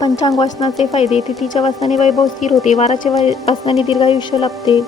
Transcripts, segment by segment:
पंचांग वाचनाचे फायदे तिथीच्या वाचनाने वैभव स्थिर होते वाराचे वै- वाचनाने दीर्घायुष्य लाभते.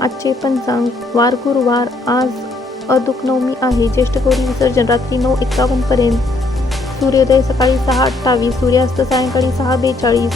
आजचे पंचांग वार गुरुवार आज अदुक नवमी आहे. ज्येष्ठ गौरी विसर्जन रात्री नऊ एकावन्न पर्यंत. सूर्योदय सकाळी सहा अठ्ठावीस सूर्यास्त सायंकाळी सहा बेचाळीस.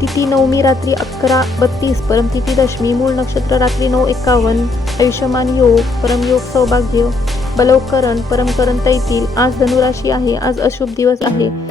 तिथी नवमी रात्री अकरा बत्तीस परमतिथी दशमी मूळ नक्षत्र रात्री नऊ एकावन्न. आयुष्यमान योग परमयोग सौभाग्य बलवकरण परमकरण तैतील. आज धनुराशी आहे आज अशुभ दिवस आहे.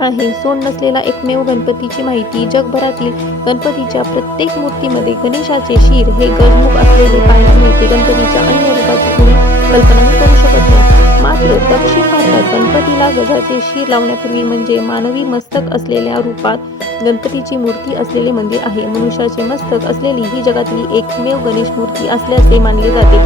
आहे. सोन नसलेला एकमेव गणपतीची माहिती जगभरातील गणपतीच्या प्रत्येक मूर्तीमध्ये गणेशाचे शिर हे गजमुख असलेले पाहायला मिळते. गणपतीच्या अन्य रूपाची कोणी कल्पनाही करू शकत नाही. मात्र दक्षिण भारतात गणपतीला गजाचे शिर लावण्यापूर्वी म्हणजे मानवी मस्तक असलेल्या रूपात गणपतीची मूर्ती असलेले मंदिर आहे. मनुष्याचे मस्तक असलेली ही जगातली एकमेव गणेश मूर्ती असल्याचे मानले जाते.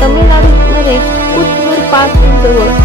तमिळनाडूमध्ये कुत्तूरपासून जवळ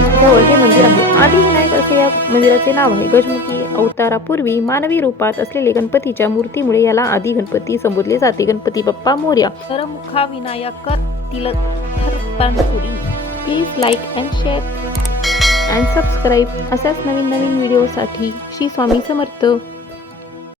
जवळ हे मंदिर आहे. आदिविनायक असे या मंदिराचे नाव आहे. गजमुखी अवतारापूर्वी मानवी रूपात असलेले गणपतीच्या मूर्तीमुळे याला आदी गणपती संबोधले जाते. गणपती बाप्पा मोर्या. तरमुखा विनायकर तिलथर पानपुरी please like and share and subscribe अशाच नवीन नवीन व्हिडिओसाठी श्री स्वामी समर्थ.